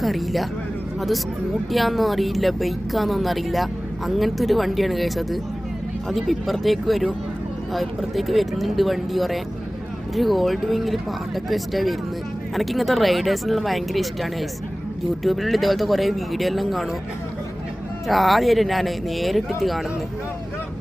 എനിക്കറിയില്ല. അത് സ്കൂട്ടിയാണെന്നോ അറിയില്ല ബൈക്കാണെന്നൊന്നും അറിയില്ല. അങ്ങനത്തെ ഒരു വണ്ടിയാണ് കേസ് അത്. അതിപ്പോൾ ഇപ്പുറത്തേക്ക് വരും. ഇപ്പുറത്തേക്ക് വരുന്നുണ്ട് വണ്ടി കുറേ. ഒരു ഗോൾഡ് വിങ്ങിൽ പാട്ടൊക്കെ വെച്ചിട്ടാണ് വരുന്നത്. എനിക്ക് ഇങ്ങനത്തെ റൈഡേഴ്സിനെല്ലാം ഭയങ്കര ഇഷ്ടമാണ് ഗൈസ് യൂട്യൂബിലുള്ള ഇതേപോലത്തെ കുറേ വീഡിയോ എല്ലാം കാണും. പക്ഷെ ആദ്യമായിട്ട് ഞാൻ നേരിട്ടിട്ട് കാണുന്നു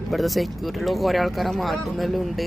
ഇവിടുത്തെ സെക്യൂരിറ്റിയിലുള്ള കുറേ ആൾക്കാരെ മാറ്റുന്നെല്ലാം ഉണ്ട്.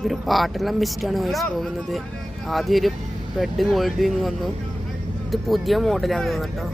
ഇവർ പാട്ടെല്ലാം വെച്ചിട്ടാണ് വയസ്സ് പോകുന്നത്. ആദ്യം ഒരു റെഡ് ഗോൾഡ് വിങ് വന്നു. ഇത് പുതിയ മോഡലാണ് കേട്ടോ.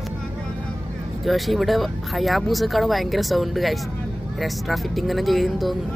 ഇത് പക്ഷേ ഇവിടെ ഹയാബൂസക്കാണ് ഭയങ്കര സൗണ്ട് കാഴ്ച എക്സ്ട്രാ ഫിറ്റിംഗ് തന്നെ ചെയ്തെന്ന് തോന്നുന്നു.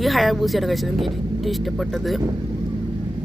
ഈ ഹയാബൂസയാണ് കഴിച്ചത് എനിക്ക് ഏറ്റവും ഇഷ്ടപ്പെട്ടത്.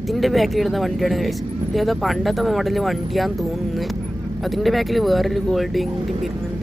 ഇതിന്റെ ബാക്കിൽ ഇടുന്ന വണ്ടിയാണ് കഴിച്ചത് ഇതേതോ പണ്ടത്തെ മോഡൽ വണ്ടിയാന്ന് തോന്നുന്നു. അതിന്റെ ബാക്കിൽ വേറൊരു ഗോൾഡ് ഇങ്ങോട്ടും വരുന്നു